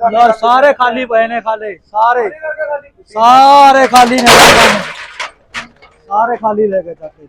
ਸਾਰੇ ਖਾਲੀ ਪਏ ਨੇ ਖਾਲੇ ਸਾਰੇ। ਸਾਰੇ ਖਾਲੀ ਨੇ ਸਾਰੇ ਖਾਲੀ ਲੈ ਕੇ ਚੱਕੇ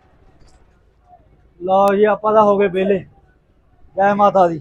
ਲਓ ਜੀ ਆਪਾਂ ਤਾਂ ਹੋ ਗਏ ਵਿਹਲੇ। ਜੈ ਮਾਤਾ ਦੀ।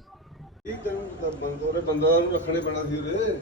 ਬੰਦੋਰੇ ਬੰਦਾ ਨੂੰ ਰੱਖਣੇ ਪੈਣਾ ਸੀ ਉਹਦੇ।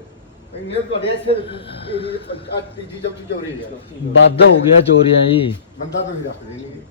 ਇੰਨੇ ਤੁਹਾਡੇ ਇੱਥੇ ਇਹ ਆ ਤੀਜੀ ਚੌਥੀ ਚੋਰੀ ਹੈ ਵੱਧ ਹੋ ਗਿਆ ਚੋਰੀਆਂ ਜੀ। ਬੰਦਾ ਤੁਸੀਂ ਰੱਖਦੇ ਨਹੀਂ।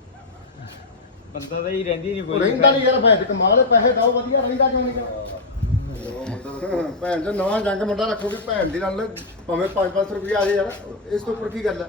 ਬੰਦਾ ਤਾਂ ਹੀ ਰਹਿੰਦੀ ਨਹੀਂ ਉਹ ਰਹਿੰਦਾ ਨਹੀਂ ਯਾਰ ਪੈਸੇ ਕਮਾਲ ਪੈਸੇ ਦਓ ਵਧੀਆ ਰਹਿੰਦਾ ਕਿਉਂ ਨਹੀਂ ਭੈਣ ਚੋ ਨਵਾਂ ਜੰਗ ਮੁੰਡਾ ਰੱਖੋਗੇ ਭੈਣ ਦੀ ਨਾਲ ਭਾਵੇਂ 5-5 ਰੁਪਏ ਆ ਜਾਏ ਯਾਰ ਇਸ ਤੋਂ ਉੱਪਰ ਕੀ ਗੱਲ ਹੈ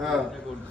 ਹਾਂ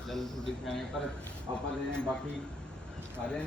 ਚੱਲ ਥੋੜੀ ਸਿਆਣੇ ਪਰ ਆਪਾਂ ਨੇ ਬਾਕੀ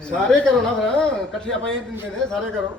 ਸਾਰੇ ਕਰੋ ਨਾ ਫਿਰ ਇਕੱਠੇ ਆਪਾਂ ਇਹ ਨਹੀਂ ਕਹਿੰਦੇ ਸਾਰੇ ਕਰੋ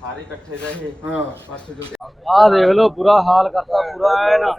ਸਾਰੇ ਇਕੱਠੇ ਦਾ ਇਹ ਹਾਂ ਪਾਸੇ ਜੋ ਆਹ ਦੇਖ ਲਓ ਬੁਰਾ ਹਾਲ ਕਰਤਾ ਪੂਰਾ ਐ ਨਾ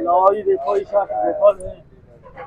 ਲਓ ਜੀ ਦੇਖੋ ਇਹ ਸ਼ੱਕ ਦੇਖੋ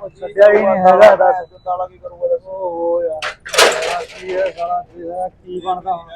ਛੱਡਿਆ ਹੀ ਨਹੀਂ ਹੈਗਾ ਦੱਸ ਕਾਲਾ ਕੀ ਕਰੂਗਾ ਦੱਸੋ ਓ ਯਾਰ ਕੀ ਹੈ ਸਾਲਾ ਕੀ ਬਣਦਾ ਹੁਣ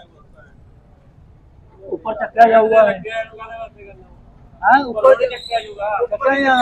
ਉੱਪਰ ਚੱਕਿਆ ਜਾਊਗਾ ਹਾਂ ਉੱਪਰ ਚੱਕਿਆ ਜਾਊਗਾ। ਚੱਕਿਆ ਨਹੀਂ।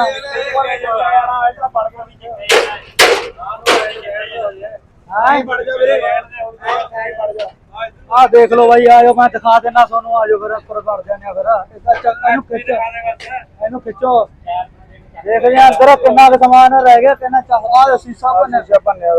ਹਾਂ ਪੜ ਜਾ ਵੀਰੇ ਆ ਦੇਖ ਲਓ ਬਾਈ ਆਜੋ ਮੈਂ ਦਿਖਾ ਦੇਣਾ ਤੁਹਾਨੂੰ। ਆਜੋ ਫਿਰ ਉੱਪਰ ਵੜ ਜਾਂਦੇ ਆ ਫਿਰ। ਇਹਦਾ ਚੱਕ ਇਹਨੂੰ ਖਿੱਚ। ਇਹਨੂੰ ਖਿੱਚੋ ਦੇਖਦੇ ਆ ਅੰਦਰ ਕਿੰਨਾ ਕੁ ਸਮਾਨ ਰਹਿ ਗਿਆ ਕਿੰਨਾ ਚਾਹ ਆ ਸੀਸਾ ਭੰਨਿਆ। ਭੰਨਿਆ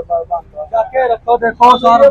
ਜਾ ਕੇ ਰੱਖੋ ਦੇਖੋ ਸਾਰੇ।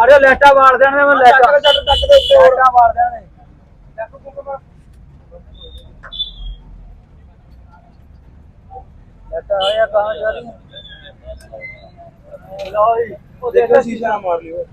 ਅਰੇ ਲੈਟਾ ਮਾਰ ਦੇਣੇ ਮੈਂ ਲੈਟਾ ਚੱਕ ਚੱਕ ਦੇ ਉੱਤੇ ਲੈਟਾ ਮਾਰ ਦੇਣੇ ਲੈਟਾ ਆਇਆ ਕਹਾਂ ਜਾ ਰਹੀ ਜੀ। ਉਹ ਦੇਖੋ ਸੀਸਾ ਮਾਰ ਲਿਓ।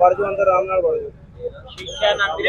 ਵੜ ਜਾਓ ਅੰਦਰ ਆਰਾਮ ਨਾਲ ਵੜ ਜਾਓ।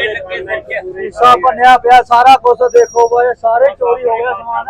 ਸੀਸਾ ਭੰਨਿਆ ਪਿਆ ਸਾਰਾ ਕੁਝ ਦੇਖੋ ਬਾਈ ਸਾਰੇ ਚੋਰੀ ਹੋ ਗਿਆ ਸਮਾਨ।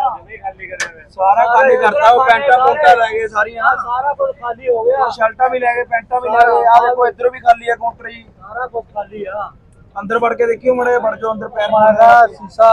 ਸਾਰਾ ਖਾਲੀ ਕਰਤਾ ਉਹ ਪੈਂਟਾਂ ਪੁੰਟਾਂ ਲੈ ਗਏ ਸਾਰੀਆਂ। ਸਾਰਾ ਕੁਝ ਖਾਲੀ ਹੋ ਗਿਆ। ਸ਼ਰਟਾਂ ਵੀ ਲੈ ਗਏ ਪੈਂਟਾਂ ਵੀ ਲੈ ਗਏ। ਆ ਦੇਖੋ ਇੱਧਰ ਵੀ ਖਾਲੀ ਹੈ ਕਾਊਂਟਰ ਜੀ। ਸਾਰਾ ਕੁਝ ਖਾਲੀ ਆ। ਅੰਦਰ ਵੜ ਕੇ ਦੇਖਿਓ ਮੜੇ ਵੜ ਜਾਓ ਅੰਦਰ ਪੈਰ ਮਾਰਾ ਸੀਸਾ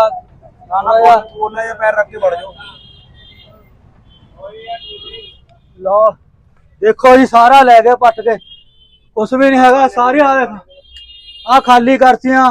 ਨਾ ਨਾ ਕੋਲਾ ਜਿਹਾ ਪੈਰ ਰੱਖ ਕੇ ਵੜ ਜਾਓ। ਲੋ ਦੇਖੋ ਜੀ ਸਾਰਾ ਲੈ ਗਏ ਪੱਟ ਕੇ। ਕੁਛ ਵੀ ਨਹੀਂ ਹੈਗਾ ਸਾਰੇ ਆ ਦੇਖ। ਆ ਖਾਲੀ ਕਰਤੀਆਂ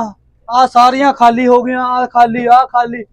ਆ ਸਾਰੀਆਂ ਖਾਲੀ ਹੋ ਗਈਆਂ ਆ ਖਾਲੀ ਆ ਖਾਲੀ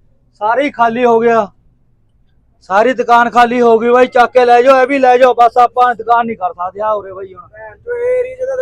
ਸਾਰੇ ਖਾਲੀ ਹੋ ਗਿਆ। ਸਾਰੀ ਦੁਕਾਨ ਖਾਲੀ ਹੋ ਗਈ ਬਾਈ ਚੱਕ ਕੇ ਲੈ ਜਾਓ ਇਹ ਵੀ ਲੈ ਜਾਓ ਬਸ ਆਪਾਂ ਦੁਕਾਨ ਨਹੀਂ ਕਰ ਸਕਦੇ ਆ ਉਰੇ ਬਾਈ ਹੁਣ।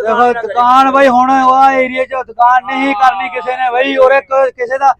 ਦੇਖੋ ਦੁਕਾਨ ਬਾਈ ਹੁਣ ਉਹ ਏਰੀਆ 'ਚ ਦੁਕਾਨ ਨਹੀਂ ਕਰਨੀ ਕਿਸੇ ਨੇ ਬਾਈ ਉਰੇ ਕਿਸੇ ਦਾ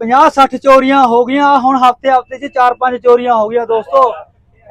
50 60 ਚੋਰੀਆਂ ਹੋ ਗਈਆਂ ਹੁਣ ਹਫ਼ਤੇ ਹਫ਼ਤੇ 'ਚ 4-5 ਚੋਰੀਆਂ ਹੋ ਗਈਆਂ ਦੋਸਤੋ।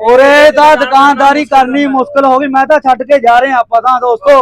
ਉਰੇ ਤਾਂ ਦੁਕਾਨਦਾਰੀ ਕਰਨੀ ਮੁਸ਼ਕਲ ਹੋ ਗਈ। ਮੈਂ ਤਾਂ ਛੱਡ ਕੇ ਜਾ ਰਹੇ ਆਪਾਂ ਤਾਂ ਦੋਸਤੋ।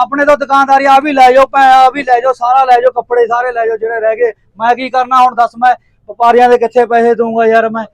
ਆਪਣੇ ਤਾਂ ਦੁਕਾਨਦਾਰੀ ਆ ਵੀ ਲੈ ਜਾਓ ਆ ਵੀ ਲੈ ਜਾਓ, ਸਾਰਾ ਲੈ ਜਾਓ, ਕੱਪੜੇ ਸਾਰੇ ਲੈ ਜਾਓ ਜਿਹੜੇ ਰਹਿ ਗਏ। ਮੈਂ ਕੀ ਕਰਨਾ ਹੁਣ ਦੱਸ, ਮੈਂ ਵਪਾਰੀਆਂ ਦੇ ਕਿੱਥੇ ਪੈਸੇ ਦਊਂਗਾ ਯਾਰ ਮੈਂ?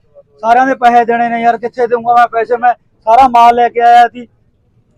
ਸਾਰਿਆਂ ਦੇ ਪੈਸੇ ਦੇਣੇ ਨੇ ਯਾਰ, ਕਿੱਥੇ ਦਊਂਗਾ ਮੈਂ ਪੈਸੇ? ਮੈਂ ਸਾਰਾ ਮਾਲ ਲੈ ਕੇ ਆਇਆ ਸੀ।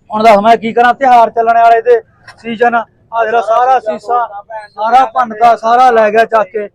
ਹੁਣ ਦੱਸ, ਮੈਂ ਕੀ ਕਰਾਂ? ਤਿਉਹਾਰ ਚੱਲਣ ਵਾਲੇ ਤੇ ਸੀਜ਼ਨ ਆ। ਜਿਹੜਾ ਸਾਰਾ ਸੀਸਾ, ਸਾਰਾ ਭੰਨਤਾ ਸਾਰਾ ਲੈ ਗਿਆ ਚੱਕ ਕੇ।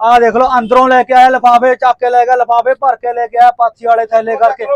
ਆ ਦੇਖ ਲਓ ਅੰਦਰੋਂ ਲੈ ਕੇ ਆਇਆ ਲਫਾਫੇ ਚੱਕ ਕੇ ਲੈ ਗਿਆ ਲਫਾਫੇ ਭਰ ਕੇ ਲੈ ਆਇਆ ਪਾਥੀ ਵਾਲੇ ਥੈਲੇ ਕਰਕੇ।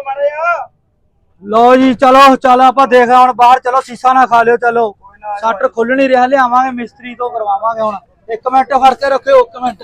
ਲਓ ਜੀ ਚਲੋ ਚੱਲ ਆਪਾਂ ਦੇਖ ਹੁਣ ਬਾਹਰ ਚਲੋ ਸੀਸਾ ਨਾ ਖਾ ਲਿਓ ਚਲੋ। ਸ਼ਟਰ ਖੁੱਲ ਨਹੀਂ ਰਿਹਾ ਲਿਆਵਾਂਗੇ ਮਿਸਤਰੀ ਤੋਂ ਕਰਵਾਵਾਂਗੇ ਹੁਣ। ਇੱਕ ਮਿੰਟ ਫੜ ਕੇ ਰੱਖਿਓ ਇੱਕ ਮਿੰਟ।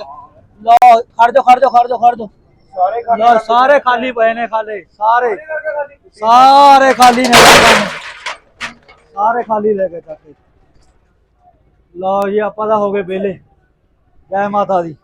ਲਓ ਖੜ ਜਾ ਖੜ ਜਾ ਖੜ ਜਾ ਖੜ ਜਾ ਸਾਰੇ ਖਾਲੀ ਸਾਰੇ ਖਾਲੀ ਪਏ ਨੇ ਖਾਲੇ ਸਾਰੇ। ਸਾਰੇ ਖਾਲੀ ਨੇ ਸਾਰੇ ਖਾਲੀ ਲੈ ਕੇ ਚੱਕੇ ਲਓ ਜੀ ਆਪਾਂ ਤਾਂ ਹੋ ਗਏ ਵਿਹਲੇ। ਜੈ ਮਾਤਾ ਦੀ।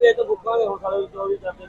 ਇਹ ਤਾਂ ਬੁੱਕਾਂ ਦੇ ਹੁਣ ਸਾਲੇ 24 ਚੱਕੇ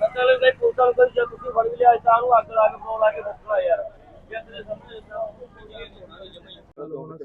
ਮਤਲਬ ਦੇ ਟੋਟਲ ਕੋਈ ਜੇ ਤੁਸੀਂ ਫੜ ਵੀ ਲਿਆ ਤਾਂ ਨੂੰ ਅੱਗ ਲਾ ਕੇ ਫੋਨ ਲਾ ਕੇ ਬੁੱਕਾ ਯਾਰ।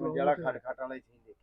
ਜਿਹੜਾ ਖੜ ਖੜ ਵਾਲਾ ਹੀ ਦੇਖਿਆ।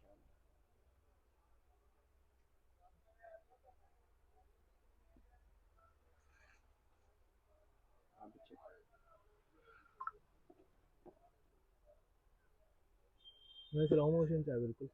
ਮੈਂ ਸਲੋ ਮੋਸ਼ਨ ਚ ਆ ਬਿਲਕੁਲ।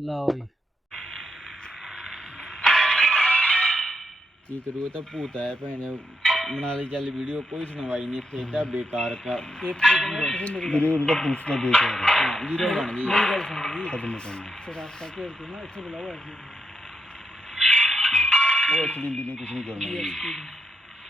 ਲਓ ਜੀ। ਕੀ ਕਰੂ ਇਹ ਤਾਂ ਭੂਤ ਆਇਆ ਭੈਣੇ ਲਈ ਚੱਲ ਵੀਡੀਓ ਕੋਈ ਸੁਣਵਾਈ ਨਹੀਂ ਇੱਥੇ ਇਹਦਾ ਬੇਕਾਰ ਕਰ ਵੀਰੇ ਉਹਦਾ ਪੁੱਛਦਾ ਦੇ ਕੇ ਜ਼ੀਰੋ ਬਣ ਗਈ। ਖਤਮ ਕਰਨਾ ਉਹ ਅਸਲੀ ਦੀ ਨੇ ਕੁਝ ਨਹੀਂ ਕਰਨਾ ਜੀ।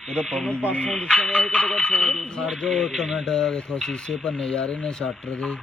ਇਹਦਾ ਪਬਲਿਕ ਖੜ ਜੋ ਇੱਕ ਮਿੰਟ ਦੇਖੋ ਸੀਸੇ ਭੰਨੇ ਜਾ ਰਹੇ ਨੇ ਸ਼ਟਰ ਦੇ।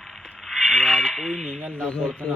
ਕੋਈ ਨਹੀਂ ਗਾ ਨਾ ਪੁਲਿਸ ਨਾ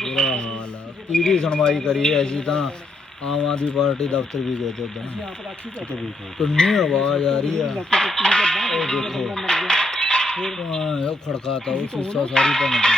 ਬੁਰਾ ਹਾਲ ਆ। ਕਿਹਦੀ ਸੁਣਵਾਈ ਕਰੀਏ ਅਸੀਂ ਤਾਂ ਆਮ ਆਦਮੀ ਪਾਰਟੀ ਦਫ਼ਤਰ ਵੀ ਗਏ ਤੇ ਉਦੋਂ। ਕਿੰਨੀ ਆਵਾਜ਼ ਆ ਰਹੀ ਆ। ਉਹ ਦੇਖੋ। ਉਹ ਖੜਕਾਤਾ ਉਹ ਸੀਸਾ ਸਾਰੀ ਭੰਨ ਗਈ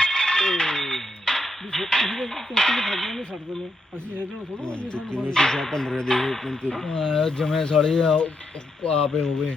ਜਿਵੇਂ ਸਾਲੀ ਆਪੇ ਹੋਵੇ।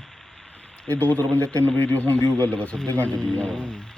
ਇਹ 253 3 ਵਜੇ ਦੀ ਹੁੰਦੀ ਉਹ ਗੱਲ ਬਸ ਅੱਧੇ ਘੰਟੇ ਦੀ ਆ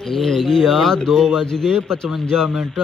ਇਹ ਹੈਗੀ ਆ 2 ਵੱਜ ਕੇ 55 ਮਿੰਟ।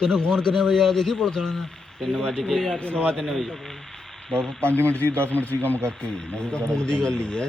ਤੈਨੂੰ ਫੋਨ ਕਿੰਨੇ ਵਜੇ ਆਇਆ ਦੇਖੀ ਪੁਲਿਸ ਵਾਲਿਆਂ ਨੇ? 3 ਵਜੇ ਕੇ ਸਵਾ 3 ਵਜੇ। ਬਸ 5 ਮਿੰਟ ਸੀ 10 ਮਿੰਟ ਸੀ ਕੰਮ ਕਰਕੇ। ਹੁਣ ਦੀ ਗੱਲ ਹੀ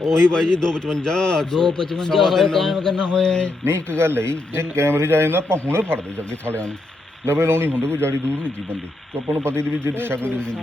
ਉਹੀ ਬਾਈ ਜੀ 255 255 ਹੋਇਆ ਟਾਈਮ ਕਿੰਨਾ ਹੋਇਆ ਨਹੀਂ ਇੱਕ ਗੱਲ ਹੈ ਜੀ, ਜੇ ਕੈਮਰੇ ਜਾਏ ਨਾ ਆਪਾਂ ਹੁਣੇ ਫੜਦੇ ਜੱਗੇ ਸਾਲਿਆਂ ਨੂੰ। ਲਵੇ ਲਾਉਣੀ ਹੁੰਦੀ ਕੋਈ ਜਾੜੀ ਦੂਰ ਨਹੀਂ ਸੀ ਬੰਦੇ। ਤੇ ਆਪਾਂ ਨੂੰ ਪਤਾ ਹੀ ਨਹੀਂ ਵੀ ਜਿਹੜੀ ਸ਼ਕਲ ਦੀ। ਹੁੰਦੀ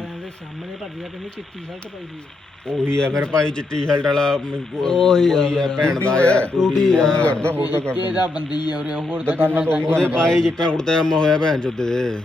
ਉਹੀ ਆ ਫਿਰ ਭਾਈ ਚਿੱਟੀ ਸ਼ਰਟ ਵਾਲਾ ਉਹੀ ਆ ਭੈਣ ਦਾ ਹੈ ਆ ਟੂਟੀ ਆ। ਉਹ ਕਰਦਾ ਹੋਰ ਤਾਂ ਕਰਦਾ। ਦਾ ਬੰਦੀ ਆ ਉਰੇ ਹੋਰ ਤਾਂ ਦੁਕਾਨਾਂ ਤੋਂ ਉਹਦੇ ਪਾਏ ਚਿੱਟਾ ਕੁੜਤਾ ਜਮਾ ਹੋਇਆ ਭੈਣ ਚੋਦੇ ਦੇ।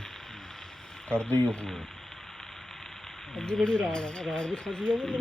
ਕਰਦੀ ਉਹ।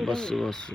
ਬਸ ਬਸ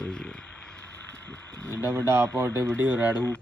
ਐਡਾ ਵੱਡਾ ਆਪੋਟੇ ਵੀਡੀਓ ਰੈਡ ਹੂ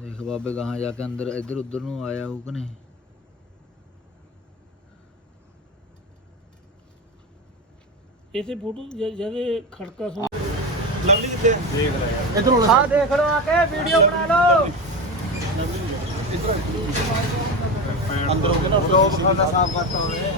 ਦੇਖ ਬਾਬੇ ਕਹਾਂ ਜਾ ਕੇ ਅੰਦਰ ਇੱਧਰ ਉੱਧਰ ਨੂੰ ਆਇਆ ਹੋਊ ਕਿ ਨਹੀਂ? ਇਥੇ ਫੋਟੋ ਜਿਹਦੇ ਖੜਕਾ ਸੁਣ ਲਵਲੀ ਕਿੱਥੇ ਦੇਖ ਲੈ ਇਧਰ ਆ ਦੇਖ ਲਓ ਆ ਕੇ ਵੀਡੀਓ ਬਣਾ ਲਓ। ਗਿਆ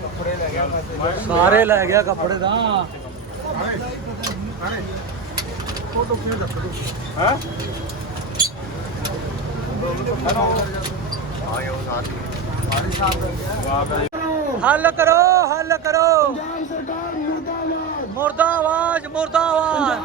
ਕੱਪੜੇ ਲੈ ਸਾਰੇ ਲੈ ਗਿਆ ਕੱਪੜੇ ਦਾ ਫੋਟੋ ਕਿਉਂ ਰੱਖ ਦੋ ਹਾਂ? ਹੈਲੋ। ਆਇਓ ਸਾਥੀ। ਸਾਰੇ ਸਾਫ਼ ਕਰ ਗਿਆ ਵਾਹ ਹੱਲ ਕਰੋ ਹੱਲ ਕਰੋ। ਪੰਜਾਬ ਸਰਕਾਰ ਮੁਰਦਾਬਾਦ। ਮੁਰਦਾਬਾਦ ਮੁਰਦਾਬਾਦ।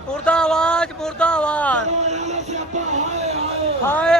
ਮੁਰਦਾਬਾਦ। ਮੁਰਦਾਬਾਦ ਹਾਏ। ਹਾਏ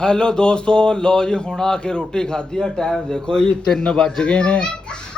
ਹੈਲੋ ਦੋਸਤੋ ਲੋ ਜੀ, ਹੁਣ ਆ ਕੇ ਰੋਟੀ ਖਾਧੀ ਆ ਟਾਈਮ ਦੇਖੋ ਜੀ 3 ਵੱਜ ਗਏ ਨੇ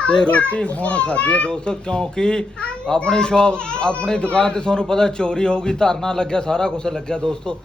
ਤੇ ਰੋਟੀ ਹੁਣ ਖਾਧੀ ਆ ਦੋਸਤੋ, ਕਿਉਂਕਿ ਆਪਣੀ ਸ਼ਾਪ ਆਪਣੀ ਦੁਕਾਨ ਤੇ ਤੁਹਾਨੂੰ ਪਤਾ ਚੋਰੀ ਹੋ ਗਈ ਧਰਨਾ ਲੱਗਿਆ, ਸਾਰਾ ਕੁਝ ਲੱਗਿਆ ਦੋਸਤੋ।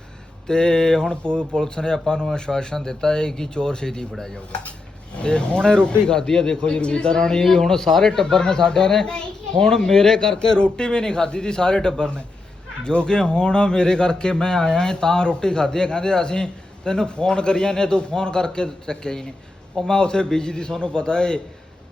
ਤੇ ਹੁਣ ਪੁ- ਪੁਲਿਸ ਨੇ ਆਪਾਂ ਨੂੰ ਆਸ਼ਵਾਸਨ ਦਿੱਤਾ ਹੈ ਕਿ ਚੋਰ ਛੇਤੀ ਫੜਿਆ ਜਾਊਗਾ। ਤੇ ਹੁਣ ਇਹ ਰੋਟੀ ਖਾਧੀ ਆ, ਦੇਖੋ ਜੀ, ਰਵੀਤਾ ਰਾਣੀ ਵੀ ਹੁਣ ਸਾਰੇ ਟੱਬਰ ਨੇ ਸਾਡਿਆਂ ਨੇ। ਹੁਣ ਮੇਰੇ ਕਰਕੇ ਰੋਟੀ ਵੀ ਨਹੀਂ ਖਾਧੀ ਸੀ ਸਾਰੇ ਟੱਬਰ ਨੇ। ਜੋ ਕਿ ਹੁਣ ਮੇਰੇ ਕਰਕੇ ਮੈਂ ਆਇਆ ਹਾਂ, ਤਾਂ ਰੋਟੀ ਖਾਧੀ ਹੈ ਕਹਿੰਦੇ ਅਸੀਂ ਤੈਨੂੰ ਫੋਨ ਕਰੀਆਂ ਨੇ, ਤੂੰ ਫੋਨ ਕਰਕੇ ਚੱਕਿਆ ਹੀ ਨਹੀਂ। ਉਹ ਮੈਂ ਉੱਥੇ ਬਿਜ਼ੀ ਦੀ ਤੁਹਾਨੂੰ ਪਤਾ ਏ,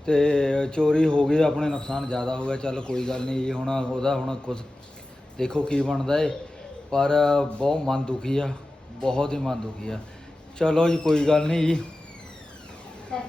ਤੇ ਚੋਰੀ ਹੋ ਗਈ, ਆਪਣੇ ਨੁਕਸਾਨ ਜ਼ਿਆਦਾ ਹੋ ਗਿਆ, ਚੱਲ ਕੋਈ ਗੱਲ ਨਹੀਂ ਜੀ ਹੁਣ ਉਹਦਾ ਹੁਣ ਕੁਝ ਦੇਖੋ ਕੀ ਬਣਦਾ ਏ। ਪਰ ਬਹੁਤ ਮਨ ਦੁਖੀ ਆ, ਬਹੁਤ ਹੀ ਮਨ ਦੁਖੀ ਆ। ਚਲੋ ਜੀ, ਕੋਈ ਗੱਲ ਨਹੀਂ ਜੀ।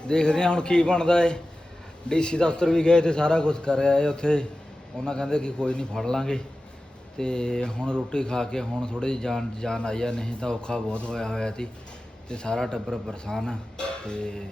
ਦੇਖਦੇ ਹਾਂ ਹੁਣ ਕੀ ਬਣਦਾ ਏ। ਡੀਸੀ ਦਫ਼ਤਰ ਵੀ ਗਏ ਤੇ ਸਾਰਾ ਕੁਝ ਕਰਿਆ ਆਏ ਉੱਥੇ। ਉਹਨਾਂ ਕਹਿੰਦੇ ਕਿ ਕੋਈ ਨਹੀਂ, ਫੜ ਲਾਂਗੇ। ਤੇ ਹੁਣ ਰੋਟੀ ਖਾ ਕੇ ਹੁਣ ਥੋੜੀ ਜਾਨ ਜਾਨ ਆਈ ਆ, ਨਹੀਂ ਤਾਂ ਔਖਾ ਬਹੁਤ ਹੋਇਆ ਹੋਇਆ ਸੀ ਤੇ ਸਾਰਾ ਟੱਬਰ ਪਰੇਸ਼ਾਨ ਆ ਤੇ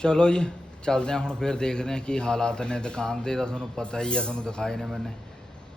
ਚਲੋ ਜੀ, ਚੱਲਦੇ ਆ ਹੁਣ ਫਿਰ ਦੇਖਦੇ ਆ ਕੀ ਹਾਲਾਤ ਨੇ ਦੁਕਾਨ ਦੇ ਤਾਂ ਤੁਹਾਨੂੰ ਪਤਾ ਹੀ ਆ, ਤੁਹਾਨੂੰ ਦਿਖਾਏ ਨੇ ਮੈਨੇ।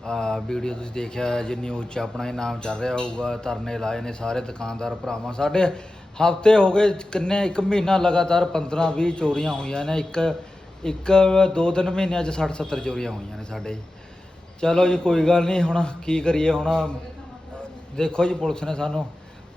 ਆ ਵੀਡੀਓ ਤੁਸੀਂ ਦੇਖਿਆ ਜੇ ਨਿਊਜ਼ 'ਚ ਆਪਣਾ ਹੀ ਨਾਮ ਚੱਲ ਰਿਹਾ ਹੋਊਗਾ, ਧਰਨੇ ਲਾਏ ਨੇ ਸਾਰੇ ਦੁਕਾਨਦਾਰ ਭਰਾਵਾਂ। ਸਾਡੇ ਹਫ਼ਤੇ ਹੋ ਗਏ, ਕਿੰਨੇ, ਇੱਕ ਮਹੀਨਾ ਲਗਾਤਾਰ 15 20 ਚੋਰੀਆਂ ਹੋਈਆਂ ਨੇ, ਇੱਕ ਇੱਕ, ਦੋ, ਤਿੰਨ ਮਹੀਨਿਆਂ 'ਚ 60 70 ਚੋਰੀਆਂ ਹੋਈਆਂ ਨੇ ਸਾਡੇ। ਚਲੋ ਜੀ, ਕੋਈ ਗੱਲ ਨਹੀਂ, ਹੁਣ ਕੀ ਕਰੀਏ, ਹੁਣ ਦੇਖੋ ਜੀ, ਪੁਲਿਸ ਨੇ ਸਾਨੂੰ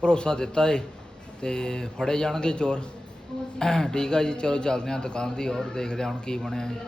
ਭਰੋਸਾ ਦਿੱਤਾ ਏ ਤੇ ਫੜੇ ਜਾਣਗੇ ਚੋਰ। ਠੀਕ ਆ ਜੀ, ਚਲੋ ਚੱਲਦੇ ਹਾਂ ਦੁਕਾਨ ਦੀ, ਹੋਰ ਦੇਖਦੇ ਹਾਂ ਹੁਣ ਕੀ ਬਣਿਆ ਹੈ